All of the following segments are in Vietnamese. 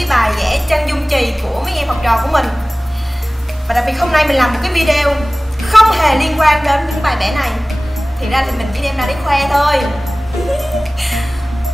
cái bài vẽ chân dung trì của mấy em học trò của mình. Và đặc biệt hôm nay mình làm một cái video không hề liên quan đến những bài vẽ này. Thì ra thì mình chỉ đem ra để khoe thôi.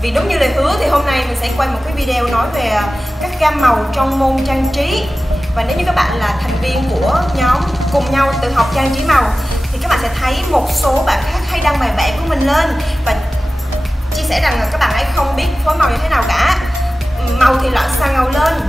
Vì đúng như lời hứa thì hôm nay mình sẽ quay một cái video nói về các gam màu trong môn trang trí. Và nếu như các bạn là thành viên của nhóm cùng nhau tự học trang trí màu, thì các bạn sẽ thấy một số bạn khác hay đăng bài vẽ của mình lên và chia sẻ rằng là các bạn ấy không biết phối màu như thế nào cả màu thì loạn sang ngầu lên.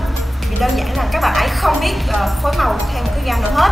Vì đơn giản là các bạn ấy không biết uh, phối màu theo một cái gam nào hết.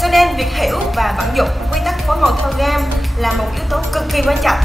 Cho nên việc hiểu và vận dụng quy tắc phối màu theo gam là một yếu tố cực kỳ quan trọng.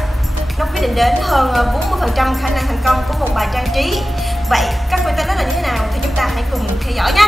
Nó quyết định đến hơn ờ, 40% khả năng thành công của một bài trang trí. Vậy các quy tắc đó là như thế nào thì chúng ta hãy cùng theo dõi nhé.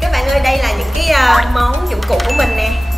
Các bạn ơi đây là những cái uh, món dụng cụ của mình nè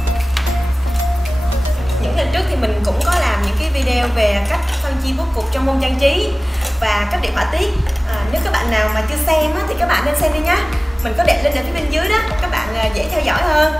những lần trước thì mình cũng có làm những cái video về cách phân chia bố cục trong môn trang trí và cách điểm họa tiết. À, nếu các bạn nào mà chưa xem á, thì các bạn nên xem đi nhé mình có để lên ở phía bên dưới đó các bạn à, dễ theo dõi hơn.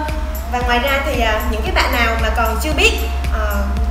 Và ngoài ra thì à, những cái bạn nào mà còn chưa biết à,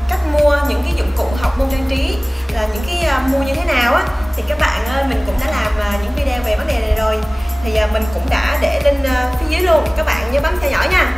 cách mua những cái dụng cụ học môn trang trí là những cái à, mua như thế nào á thì các bạn ơi mình cũng đã làm à, những video về vấn đề này rồi. Thì à, mình cũng đã để lên à, phía dưới luôn. Các bạn nhớ bấm theo dõi nha.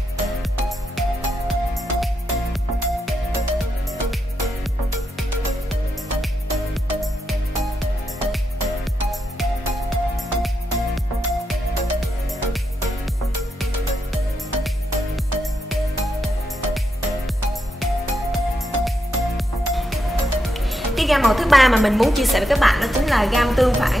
Ba mà mình muốn chia sẻ với các bạn đó chính là gam tương phản.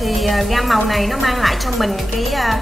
Thì à, gam màu này nó mang lại cho mình cái à,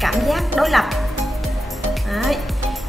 cảm giác đối lập. Đấy.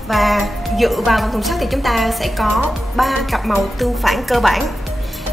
và dựa vào vòng thùng sắt thì chúng ta sẽ có ba cặp màu tương phản cơ bản.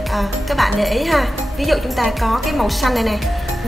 À, các bạn để ý ha. Ví dụ chúng ta có cái màu xanh này nè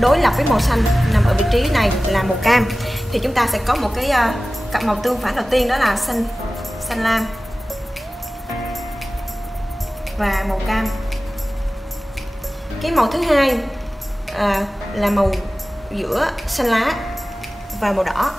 đối lập với màu xanh nằm ở vị trí này là màu cam. Thì chúng ta sẽ có một cái uh, cặp màu tương phản đầu tiên đó là xanh xanh lam và màu cam. Cái màu thứ hai à, là màu giữa xanh lá và màu đỏ.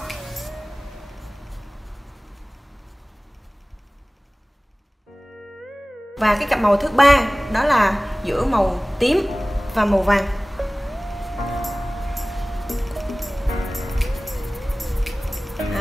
Và cái cặp màu thứ ba đó là giữa màu tím và màu vàng.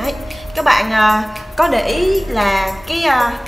Đấy. các bạn à, có để ý là cái à,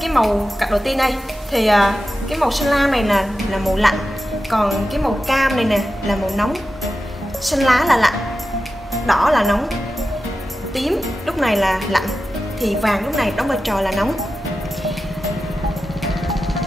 cái màu cặp đầu tiên đây thì à, cái màu xanh lam này là là màu lạnh. Còn cái màu cam này nè là màu nóng. Xanh lá là lạnh. Đỏ là nóng. Tím lúc này là lạnh. Thì vàng lúc này đóng vai trò là nóng.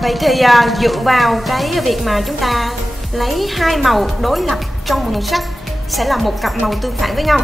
Vậy thì à, dựa vào cái việc mà chúng ta lấy hai màu đối lập trong một màu sắc sẽ là một cặp màu tương phản với nhau.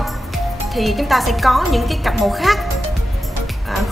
Thì chúng ta sẽ có những cái cặp màu khác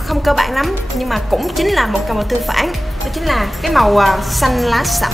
không cơ bản lắm, nhưng mà cũng chính là một cặp màu tương phản. Đó chính là cái màu à, xanh lá sậm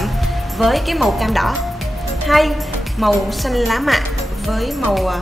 với cái màu cam đỏ. Hay màu xanh lá mạ với màu à,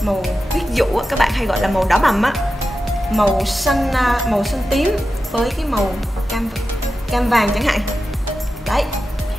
màu huyết dụ các bạn hay gọi là màu đỏ mầm á. Màu xanh à, màu xanh tím với cái màu cam cam vàng chẳng hạn. Đấy,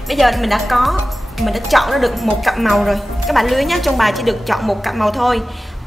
bây giờ mình đã có, mình đã chọn ra được một cặp màu rồi. Các bạn lưu nhé trong bài chỉ được chọn một cặp màu thôi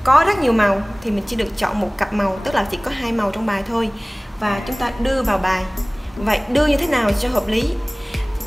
có rất nhiều màu thì mình chỉ được chọn một cặp màu tức là chỉ có hai màu trong bài thôi. Và chúng ta đưa vào bài. Vậy đưa như thế nào cho hợp lý?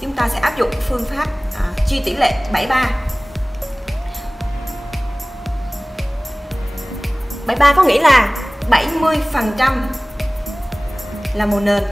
Chúng ta sẽ áp dụng phương pháp à, chia tỷ lệ 73 73 có nghĩa là 70 phần trăm là màu nền.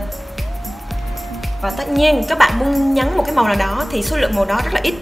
Và tất nhiên các bạn muốn nhấn một cái màu nào đó thì số lượng màu đó rất là ít.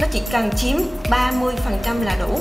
Nó chỉ cần chiếm 30 phần trăm là đủ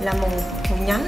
là màu màu nhánh.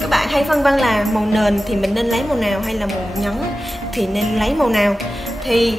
Các bạn hay phân vân là màu nền thì mình nên lấy màu nào hay là màu nhánh thì nên lấy màu nào. Thì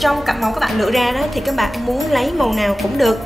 trong cặp màu các bạn lựa ra đó thì các bạn muốn lấy màu nào cũng được.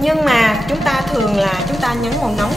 Nhưng mà chúng ta thường là chúng ta nhấn màu nóng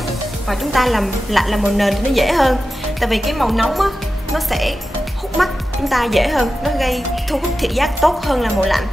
và chúng ta làm lại là màu nền thì nó dễ hơn. Tại vì cái màu nóng á, nó sẽ hút mắt chúng ta dễ hơn, nó gây thu hút thị giác tốt hơn là màu lạnh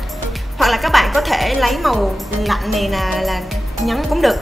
hoặc là các bạn có thể lấy màu lạnh này là là nhấn cũng được.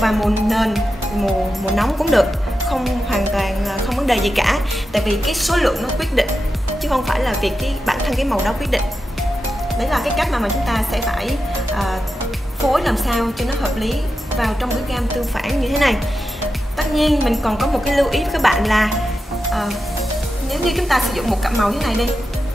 Và màu nền màu màu nóng cũng được. Không hoàn toàn không vấn đề gì cả. Tại vì cái số lượng nó quyết định chứ không phải là việc cái bản thân cái màu đó quyết định. Đấy là cái cách mà mà chúng ta sẽ phải uh, phối làm sao cho nó hợp lý vào trong cái gam tương phản như thế này. Tất nhiên mình còn có một cái lưu ý với các bạn là uh, nếu như chúng ta sử dụng một cặp màu thế này đi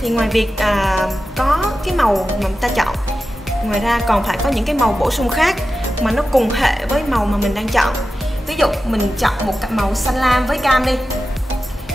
thì ngoài việc à, có cái màu mà ta chọn ngoài ra còn phải có những cái màu bổ sung khác mà nó cùng hệ với màu mà mình đang chọn. Ví dụ mình chọn một cặp màu xanh lam với cam đi.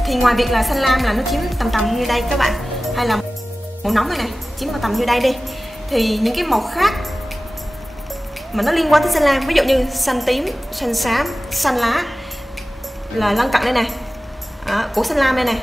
Thì ngoài việc là xanh lam là nó chiếm tầm tầm như đây các bạn. Hay là màu nóng này này chiếm tầm tầm như đây đi. Thì những cái màu khác mà nó liên quan tới xanh lam ví dụ như xanh tím xanh xám xanh lá là lân cận đây này à, của xanh lam đây này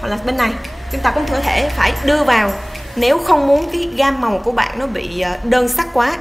hoặc là bên này chúng ta cũng có thể phải đưa vào nếu không muốn cái gam màu của bạn nó bị ờ, đơn sắc quá.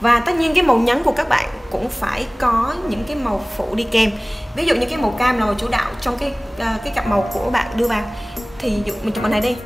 Và tất nhiên cái màu nhấn của các bạn cũng phải có những cái màu phụ đi kèm. Ví dụ như cái màu cam là màu chủ đạo trong cái uh, cái cặp màu của bạn đưa vào. Thì dụ mình chọn màu này đi.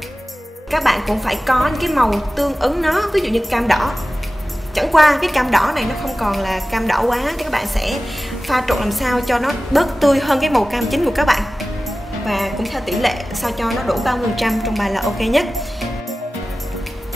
Các bạn cũng phải có những cái màu tương ứng nó ví dụ như cam đỏ. Chẳng qua cái cam đỏ này nó không còn là cam đỏ quá thì các bạn sẽ pha trộn làm sao cho nó bớt tươi hơn cái màu cam chính của các bạn và cũng theo tỷ lệ sao cho nó đủ 30% trong bài là ok nhất.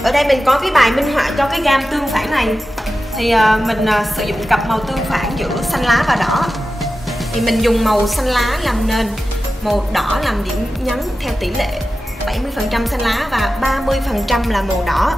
Ở đây mình có cái bài minh họa cho cái gam tương phản này. Thì ờ, mình ờ, sử dụng cặp màu tương phản giữa xanh lá và đỏ. Thì mình dùng màu xanh lá làm nền, màu đỏ làm điểm nhấn theo tỷ lệ 70% xanh lá và 30% là màu đỏ.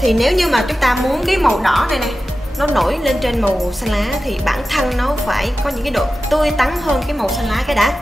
Thì nếu như mà chúng ta muốn cái màu đỏ này này nó nổi lên trên màu xanh lá thì bản thân nó phải có những cái độ tươi tắn hơn cái màu xanh lá cái đã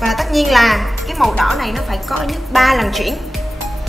và tất nhiên là cái màu đỏ này nó phải có nhất 3 lần chuyển.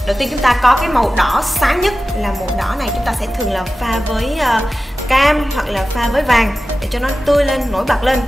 Đầu tiên chúng ta có cái màu đỏ sáng nhất là màu đỏ này chúng ta sẽ thường là pha với uh, cam hoặc là pha với vàng để cho nó tươi lên nổi bật lên.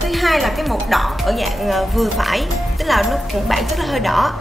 Thứ hai là cái màu đỏ ở dạng uh, vừa phải tức là nó cũng bản chất là hơi đỏ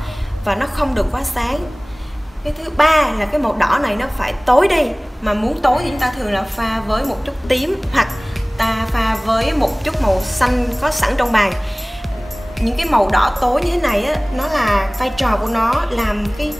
và nó không được quá sáng. Cái thứ ba là cái màu đỏ này nó phải tối đi mà muốn tối thì chúng ta thường là pha với một chút tím hoặc ta pha với một chút màu xanh có sẵn trong bàn những cái màu đỏ tối như thế này á, nó là vai trò của nó làm cái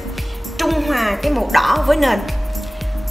trung hòa cái màu đỏ với nền.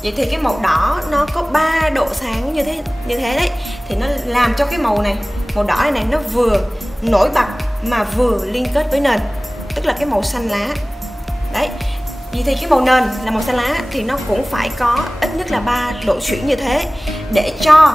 Vậy thì cái màu đỏ nó có 3 độ sáng như thế như thế đấy. Thì nó làm cho cái màu này màu đỏ này, này nó vừa nổi bật mà vừa liên kết với nền tức là cái màu xanh lá. Đấy. Vậy thì cái màu nền là màu xanh lá thì nó cũng phải có ít nhất là ba độ chuyển như thế để cho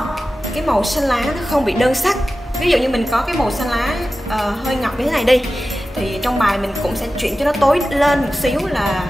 cái màu xanh lá nó không bị đơn sắc. Ví dụ như mình có cái màu xanh lá uh, hơi ngọc như thế này đi. Thì trong bài mình cũng sẽ chuyển cho nó tối lên một xíu là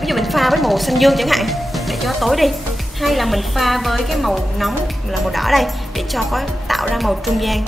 ví dụ mình pha với màu xanh dương chẳng hạn để cho nó tối đi. Hay là mình pha với cái màu nóng là màu đỏ đây để cho có tạo ra màu trung gian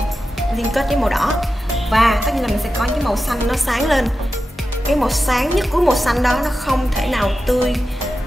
liên kết với màu đỏ. Và tất nhiên là mình sẽ có những màu xanh nó sáng lên. Cái màu sáng nhất của màu xanh đó nó không thể nào tươi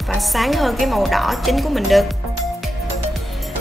và sáng hơn cái màu đỏ chính của mình được.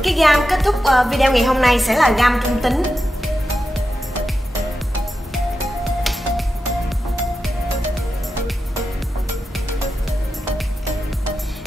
Cái gam kết thúc ờ, video ngày hôm nay sẽ là gam trung tính.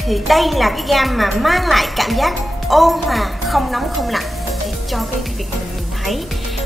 Thì đây là cái gam mà mang lại cảm giác ôn hòa, không nóng, không lạnh. Để cho cái việc mình nhìn thấy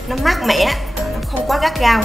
nó mát mẻ, nó không quá gắt gao.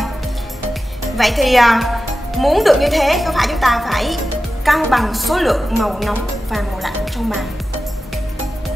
Vậy thì à, muốn được như thế có phải chúng ta phải cân bằng số lượng màu nóng và màu lạnh trong bàn.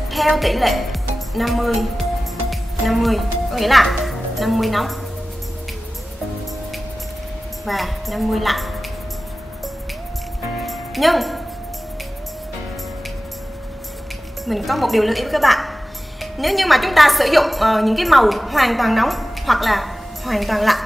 Theo tỷ lệ 50 50 có nghĩa là 50 nóng và 50 lạnh. Nhưng mình có một điều lưu ý với các bạn. Nếu như mà chúng ta sử dụng uh, những cái màu hoàn toàn nóng hoặc là hoàn toàn lạnh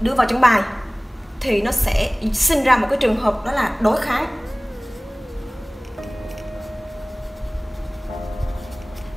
đưa vào trong bài thì nó sẽ sinh ra một cái trường hợp đó là đối kháng.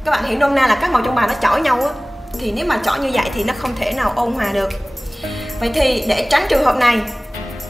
Các bạn hiểu nôm na là các màu trong bài nó chỏ nhau á thì nếu mà chỏ như vậy thì nó không thể nào ôn hòa được. Vậy thì để tránh trường hợp này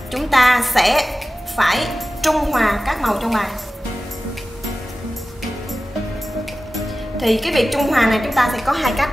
chúng ta sẽ phải trung hòa các màu trong bài. Thì cái việc trung hòa này chúng ta sẽ có hai cách.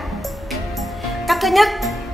Cách thứ nhất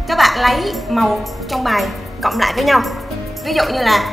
các bạn lấy màu trong bài cộng lại với nhau. Ví dụ như là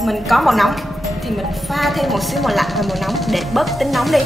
mình có màu nóng thì mình pha thêm một xíu màu lạnh và màu nóng để bớt tính nóng đi.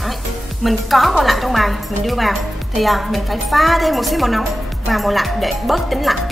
Đấy. mình có màu lạnh trong bài mình đưa vào thì à, mình phải pha thêm một xíu màu nóng và màu lạnh để bớt tính lạnh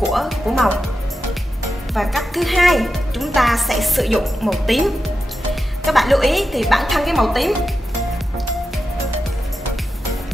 của của màu. Và cách thứ hai chúng ta sẽ sử dụng màu tím. Các bạn lưu ý thì bản thân cái màu tím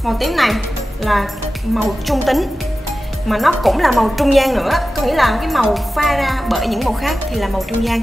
màu tím này là màu trung tính mà nó cũng là màu trung gian nữa. Có nghĩa là cái màu pha ra bởi những màu khác thì là màu trung gian.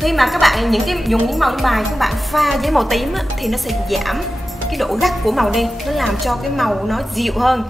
Khi mà các bạn những cái dùng những màu trong bài các bạn pha với màu tím á, thì nó sẽ giảm cái độ gắt của màu đi nó làm cho cái màu nó dịu hơn.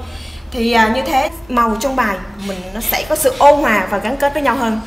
Thì à, như thế màu trong bài mình nó sẽ có sự ôn hòa và gắn kết với nhau hơn.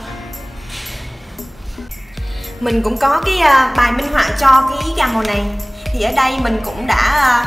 Mình cũng có cái à, bài minh họa cho cái gam màu này. Thì ở đây mình cũng đã à,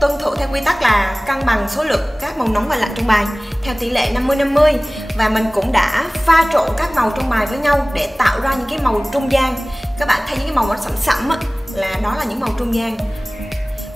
tuân thủ theo quy tắc là cân bằng số lượng các màu nóng và lạnh trong bài, theo tỷ lệ 50-50 và mình cũng đã pha trộn các màu trong bài với nhau để tạo ra những cái màu trung gian. Các bạn thấy những cái màu nó sẫm sẫm là đó là những màu trung gian.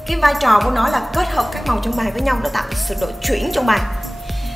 Cái vai trò của nó là kết hợp các màu trong bài với nhau nó tạo sự đổi chuyển trong bài.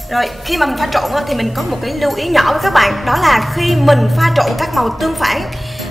Rồi, khi mà mình pha trộn thì mình có một cái lưu ý nhỏ với các bạn, đó là khi mình pha trộn các màu tương phản,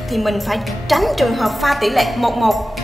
thì mình phải tránh trường hợp pha tỷ lệ 1 1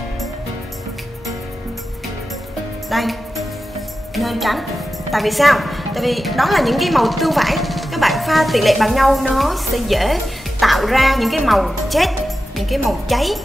nên tránh. Tại vì sao? Tại vì đó là những cái màu tương phản các bạn pha tỷ lệ bằng nhau nó sẽ dễ tạo ra những cái màu chết những cái màu cháy.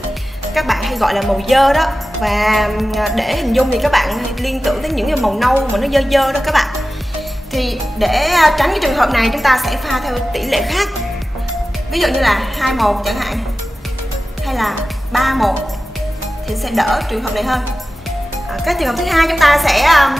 Các bạn hay gọi là màu dơ đó. Và à, để hình dung thì các bạn liên tưởng tới những cái màu nâu mà nó dơ dơ đó các bạn. Thì để à, tránh cái trường hợp này chúng ta sẽ pha theo tỷ lệ khác. Ví dụ như là hai một chẳng hạn hay là ba một thì sẽ đỡ trường hợp này hơn. À, cái trường hợp thứ hai chúng ta sẽ à,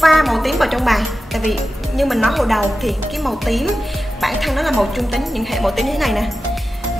pha màu tím vào trong bài. Tại vì như mình nói hồi đầu thì cái màu tím bản thân nó là màu trung tính những hệ màu tím như thế này nè.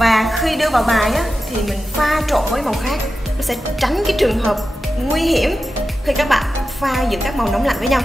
Và khi đưa vào bài á, thì mình pha trộn với màu khác. Nó sẽ tránh cái trường hợp nguy hiểm khi các bạn pha giữa các màu nóng lạnh với nhau.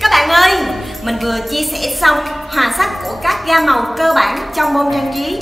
Các bạn ơi mình vừa chia sẻ xong hòa sắc của các gam màu cơ bản trong môn trang trí.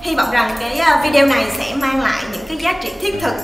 Hy vọng rằng cái ờ, video này sẽ mang lại những cái giá trị thiết thực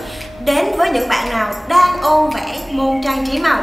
đến với những bạn nào đang ôn vẽ môn trang trí màu.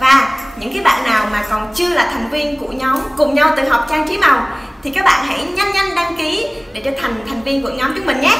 Và những cái bạn nào mà còn chưa là thành viên của nhóm, cùng nhau tự học trang trí màu, thì các bạn hãy nhanh nhanh đăng ký để trở thành thành viên của nhóm chúng mình nhé.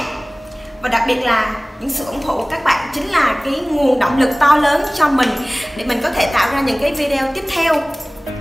Và đặc biệt là những sự ủng hộ của các bạn chính là cái nguồn động lực to lớn cho mình để mình có thể tạo ra những cái video tiếp theo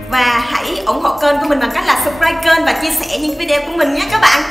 và hãy ủng hộ kênh của mình bằng cách là subscribe kênh và chia sẻ những video của mình nhé các bạn.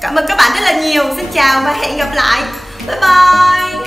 Cảm ơn các bạn rất là nhiều. Xin chào và hẹn gặp lại. Bye bye.